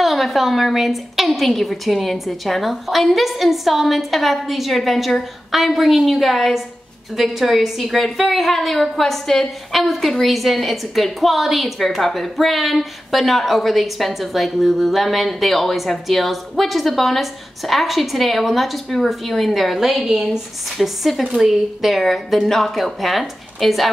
Hello my fellow mermaids and thank you for tuning into the channel. In this installment of Athleisure Adventure, I'm bringing you guys Victoria's Secret, very highly requested and with good reason. It's a good quality, it's a very popular brand, but not overly expensive like Lululemon. They always have deals, which is a bonus. So actually today I will not just be reviewing their leggings, specifically their the knockout pant, is I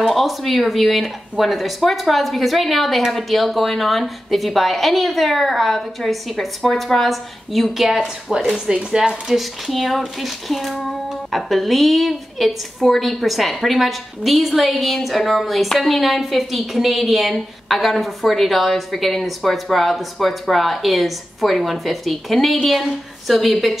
will also be reviewing one of their sports bras because right now they have a deal going on if you buy any of their uh, Victoria's Secret sports bras, you get, what is the exact discount, discount? I believe it's 40%. Pretty much these leggings are normally $79.50 Canadian. I got them for $40 for getting the sports bra. The sports bra is $41.50 Canadian. So it'll be a bit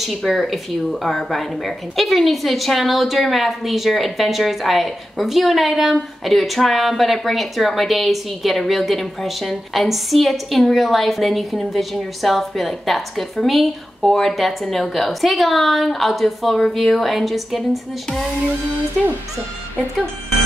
cheaper if you are buying American. If you're new to the channel, during my athleisure adventures, I review an item, I do a try on, but I bring it throughout my day so you get a real good impression and see it in real life. And then you can envision yourself, be like, that's good for me, or that's a no-go. Take along, I'll do a full review and just get into the shenanigans we always do. So let's go.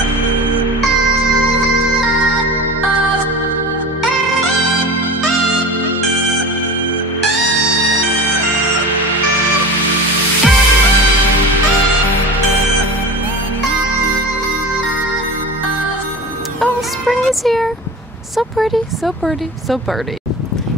Pretty, so pretty, so pretty.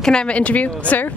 Can I have an interview, oh, sir?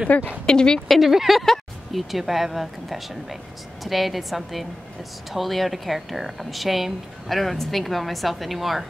interview, interview. YouTube, I have a confession to make. Today I did something that's totally out of character. I'm ashamed. I don't know what to think about myself anymore.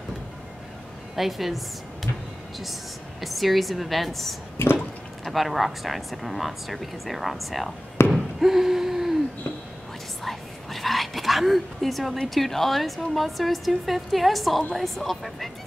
Life is just a series of events. I bought a rock star instead of a monster because they were on sale. what is life? What have I become? These are only $2, My monster is $2.50. I sold my soul for 50 cents.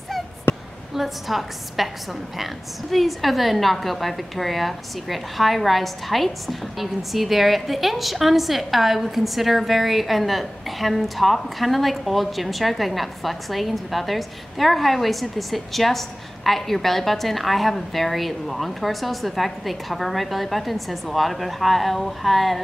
Let's talk specs on the pants. These are the Knockout by Victoria Secret high-rise tights. You can see there, the inch, honestly, I would consider very, and the hem top, kind of like old Gymshark, like not the flex leggings with others. They are high-waisted, they sit just at your belly button. I have a very long torso, so the fact that they cover my belly button says a lot about how high,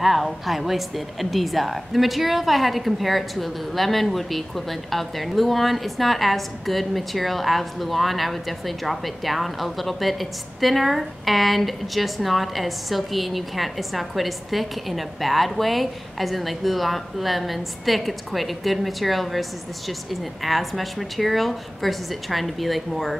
how high-waisted these are. The material, if I had to compare it to a Lululemon, would be equivalent of their Luon. It's not as good material as Luon. I would definitely drop it down a little bit. It's thinner and just not as silky, and you can't. It's not quite as thick in a bad way, as in like Lululemon's thick. It's quite a good material versus this just isn't as much material versus it trying to be like more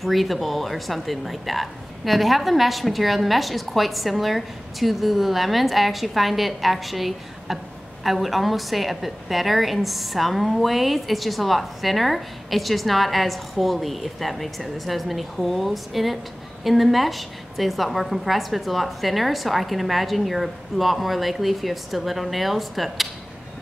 breathable or something like that. Now they have the mesh material. The mesh is quite similar to Lululemon's. I actually find it actually, a, I would almost say a bit better in some ways. It's just a lot thinner. It's just not as holy, if that makes sense. There's not as many holes in it in the mesh. It's, it's a lot more compressed, but it's a lot thinner. So I can imagine you're a lot more likely if you have stiletto nails to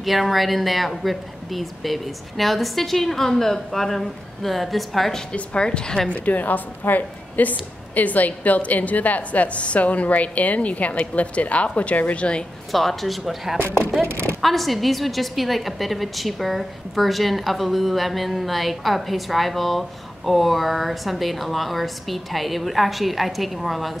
get them right in there, rip these babies. Now the stitching on the bottom, the this part, this part, I'm doing off the part, this is like built into that, so that's sewn right in. You can't like lift it up, which I originally thought is what happened with it. Honestly, these would just be like a bit of a cheaper version of a Lululemon, like a Pace Rival or something along or speed tight. It would actually I take it more along the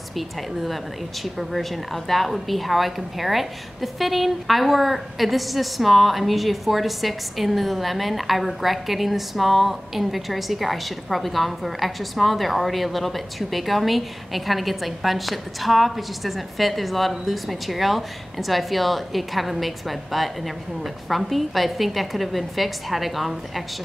speed tight Lululemon like a cheaper version of that would be how I compare it. The fitting I wore uh, this is a small I'm usually a four to six in Lululemon. I regret getting the small in Victoria's Secret. I should have probably gone for extra small. They're already a little bit too big on me and it kind of gets like bunched at the top. It just doesn't fit. There's a lot of loose material and so I feel it kind of makes my butt and everything look frumpy. But I think that could have been fixed had I gone with extra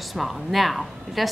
small. Now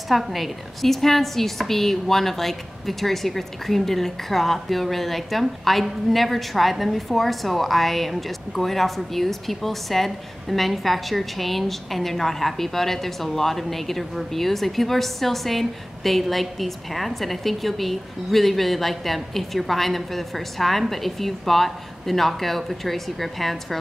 talk negatives. These pants used to be one of like Victoria's Secret's creme de la crop. People really like them. I never tried them before, so I am just going off reviews. People said the manufacturer changed and they're not happy about it. There's a lot of negative reviews. Like people are still saying they like these pants and I think you'll be really, really like them if you're buying them for the first time. But if you've bought the knockout Victoria's Secret pants for a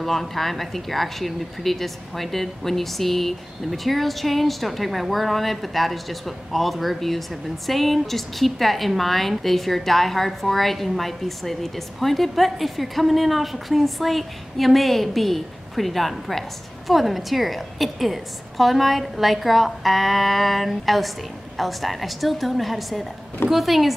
long time, I think you're actually gonna be pretty disappointed when you see the materials change. Don't take my word on it, but that is just what all the reviews have been saying. Just keep that in mind that if you're diehard for it, you might be slightly disappointed, but if you're coming in off a clean slate, you may be pretty darn impressed. For the material, it is polyamide, lycra, and elastane. Elstein. I still don't know how to say that. The cool thing is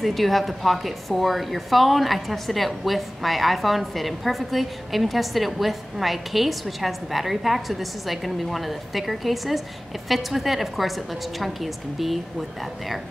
they do have the pocket for your phone. I tested it with my iPhone, fit in perfectly. I even tested it with my case, which has the battery pack. So this is like gonna be one of the thicker cases. It fits with it. Of course, it looks chunky as can be with that there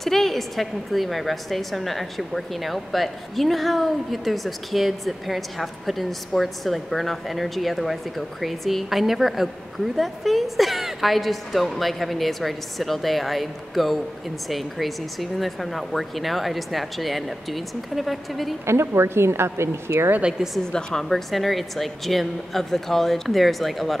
Today is technically my rest day, so I'm not actually working out, but you know how you, there's those kids that parents have to put into sports to like burn off energy, otherwise they go crazy? I never outgrew that phase. I just don't like having days where I just sit all day. I go insane crazy. So even if I'm not working out, I just naturally end up doing some kind of activity. End up working up in here. Like this is the Homburg Center. It's like gym of the college. There's like a lot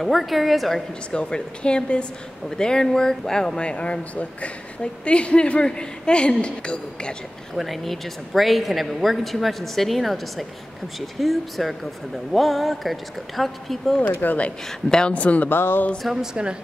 of work areas or I can just go over to the campus over there and work. Wow, my arms look like they never end. Go, go, gadget. When I need just a break and I've been working too much and sitting, I'll just like come shoot hoops or go for the walk or just go talk to people or go like bounce on the balls. So I'm just gonna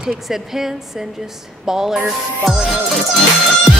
take said pants and just baller, baller out.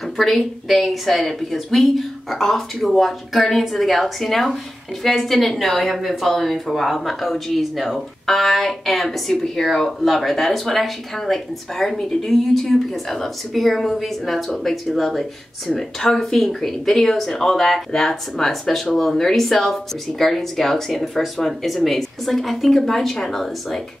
Pretty dang excited because we are off to go watch Guardians of the Galaxy now. And if you guys didn't know, you haven't been following me for a while, my OGs know, I am a superhero lover. That is what actually kind of like inspired me to do YouTube because I love superhero movies and that's what makes me love like cinematography and creating videos and all that. That's my special little nerdy self. We see Guardians of Galaxy and the first one is amazing. Because like I think of my channel as like,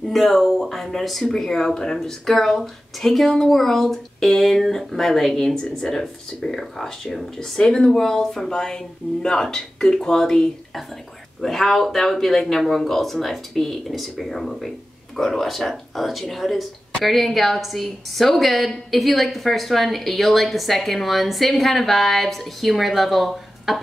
no, I'm not a superhero, but I'm just a girl taking on the world in my leggings instead of superhero costume. Just saving the world from buying not good quality athletic wear. But how that would be like number one goals in life to be in a superhero movie. Go to watch that. I'll let you know how it is. Guardian Galaxy, so good. If you like the first one, you'll like the second one. Same kind of vibes, humor level. Up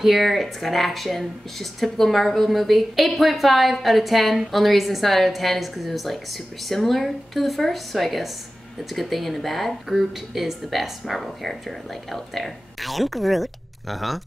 here, it's got action. It's just typical Marvel movie. 8.5 out of 10. Only reason it's not out of 10 is because it was like super similar to the first, so I guess that's a good thing and a bad. Groot is the best Marvel character like out there. I am Groot. Uh-huh.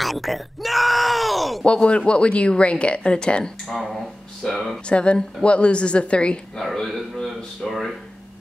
I'm Groot. No! What would what would you rank it out of 10? I don't know. Seven. Seven? What loses a three? Not really, doesn't really have a story.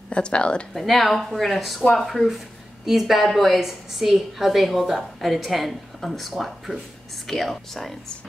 That's valid. But now we're gonna squat proof these bad boys, see how they hold up out of 10 on the squat proof scale. Science.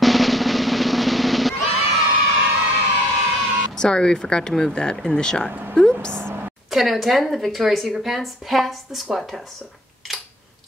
Sorry, we forgot to move that in the shot. Oops. 10 out of 10, the Victoria's Secret pants passed the squat test. So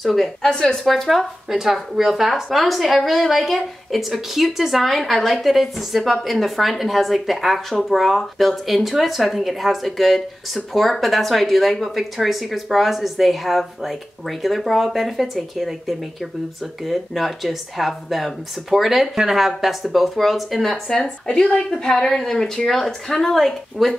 so good. As for a sports bra, I'm gonna talk real fast. But honestly, I really like it. It's a cute design. I like that it's zip up in the front and has like the actual bra built into it. So I think it has a good support. But that's what I do like about Victoria's Secret's bras is they have like regular bra benefits, aka like they make your boobs look good, not just have them supported. Kind of have best of both worlds in that sense. I do like the pattern and the material. It's kind of like with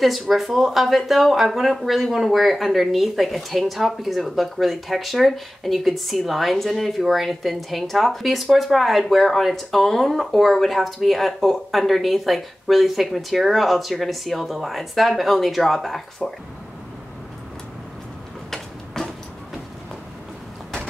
this riffle of it though, I wouldn't really want to wear it underneath like a tank top because it would look really textured and you could could see lines in it if you were wearing a thin tank top. It'd be a sports bra I'd wear on its own or would have to be uh, underneath like really thick material else you're gonna see all the lines. That'd be only drawback for it.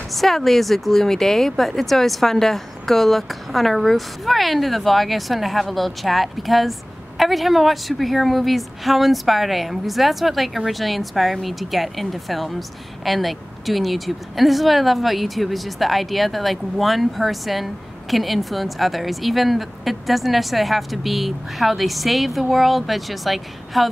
Sadly, it's a gloomy day, but it's always fun to go look on our roof. Before I end the vlog, I just wanted to have a little chat because every time I watch superhero movies, how inspired I am because that's what like originally inspired me to get into films and like doing YouTube. And this is what I love about YouTube is just the idea that like one person can influence others. Even it doesn't necessarily have to be how they save the world, but just like how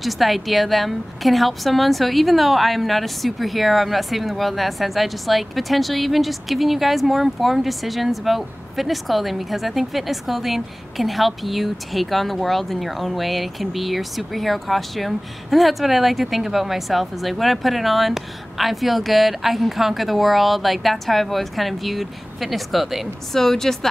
just the idea of them can help someone. So even though I'm not a superhero, I'm not saving the world in that sense, I just like potentially even just giving you guys more informed decisions about fitness clothing because I think fitness clothing can help you take on the world in your own way and it can be your superhero costume. And that's what I like to think about myself is like when I put it on I feel good I can conquer the world. Like that's how I've always kind of viewed fitness clothing. So just the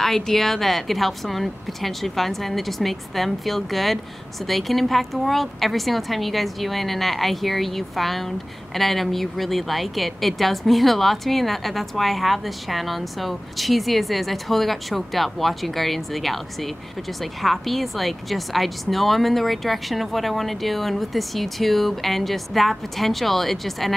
idea that could help someone potentially find something that just makes them feel good so they can impact the world every single time you guys view in and I, I hear you found an item you really like it it does mean a lot to me and that, that's why I have this channel. And so cheesy as is I totally got got choked up watching Guardians of the Galaxy, but just like happy is like just I just know I'm in the right direction of what I want to do and with this YouTube and just that potential it just and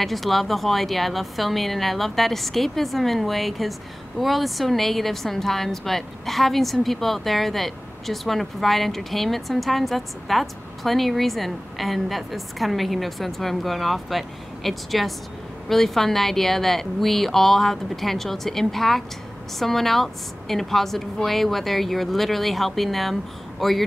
I just love the whole idea. I love filming and I love that escapism in way because the world is so negative sometimes, but having some people out there that just want to provide entertainment sometimes that's that's plenty reason and that's kind of making no sense where I'm going off but it's just really fun the idea that we all have the potential to impact someone else in a positive way, whether you're literally helping them or you're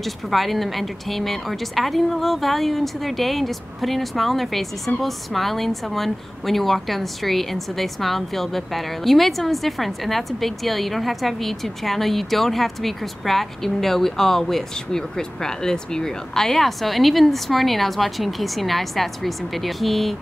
just providing them entertainment or just adding a little value into their day and just putting a smile on their face. As simple as smiling someone when you walk down the street and so they smile and feel a bit better. You made someone's difference and that's a big deal. You don't have to have a YouTube channel. You don't have to be Chris Pratt, even though we all wish we were Chris Pratt. Let's be real. Uh, yeah, so, and even this morning I was watching Casey Neistat's recent video. He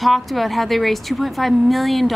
talked about how they raised $2.5 million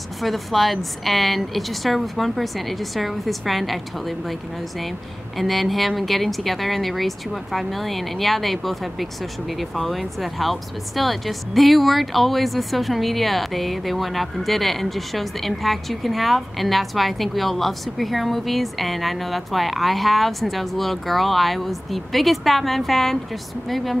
for the floods and it just started with one person. It just started with his friend, I totally blanking on his name, and then him and getting together and they raised 2.5 million. And yeah, they both have big social media followings, so that helps, but still it just, they weren't always with social media. They, they went up and did it and just shows the impact you can have. And that's why I think we all love superhero movies and I know that's why I have since I was a little girl. I was the biggest Batman fan. Just, maybe I'm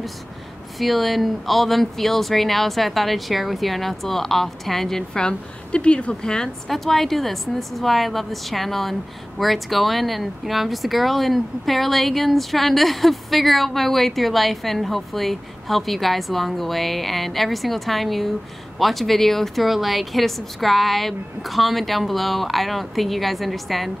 just feeling all them feels right now so I thought I'd share it with you. I know it's a little off tangent from the beautiful pants. That's why I do this and this is why I love this channel and where it's going and you know I'm just a girl in a pair of leggings trying to figure out my way through life and hopefully help you guys along the way and every single time you watch a video throw a like hit a subscribe comment down below I don't think you guys understand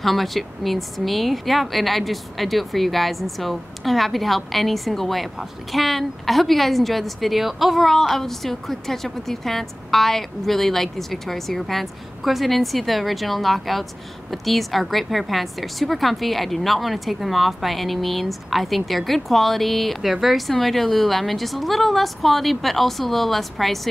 how much it means to me yeah and I just I do it for you guys and so I'm happy to help any single way I possibly can. I hope you guys enjoyed this video. Overall, I will just do a quick touch up with these pants. I really like these Victoria's Secret pants. Of course, I didn't see the original knockouts, but these are great pair of pants. They're super comfy. I do not want to take them off by any means. I think they're good quality. They're very similar to Lululemon, just a little less quality, but also a little less price. So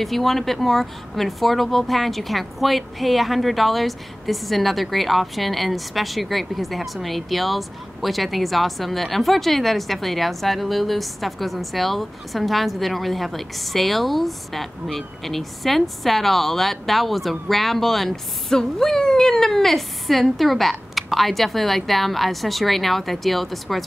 if you want a bit more of an affordable pant, you can't quite pay $100, this is another great option and especially great because they have so many deals which I think is awesome. That Unfortunately, that is definitely a downside of Lulu. Stuff goes on sale sometimes, but they don't really have like sales that made any sense at all. That, that was a ramble and swing and a miss and a back. I definitely like them, especially right now with that deal with the sports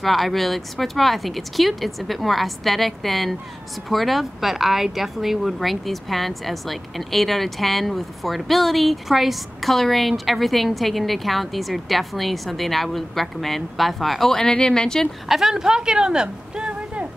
bra. I really like the sports bra. I think it's cute. It's a bit more aesthetic than supportive, but I definitely would rank these pants as like an 8 out of 10 with affordability, price, color range, everything taken into account. These are definitely something I would recommend by far. Oh, and I didn't mention, I found a pocket on them. Yeah, right there.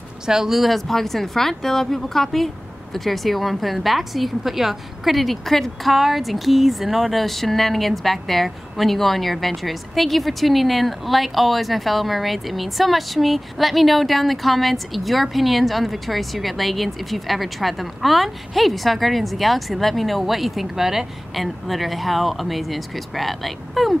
So Lulu has pockets in the front that a lot of people copy. Victoria's Secret one put in the back so you can put your credit credit cards and keys and all those shenanigans back there when you go on your adventures. Thank you for tuning in. Like always, my fellow mermaids, it means so much to me. Let me know down in the comments your opinions on the Victoria's Secret leggings if you've ever tried them on. Hey, if you saw Guardians of the Galaxy, let me know what you think about it and literally how amazing is Chris Pratt. Like, boom.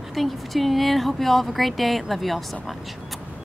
Thank you for tuning in. Hope you all have a great day. Love you all so much.